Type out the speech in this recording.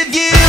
Yeah. you?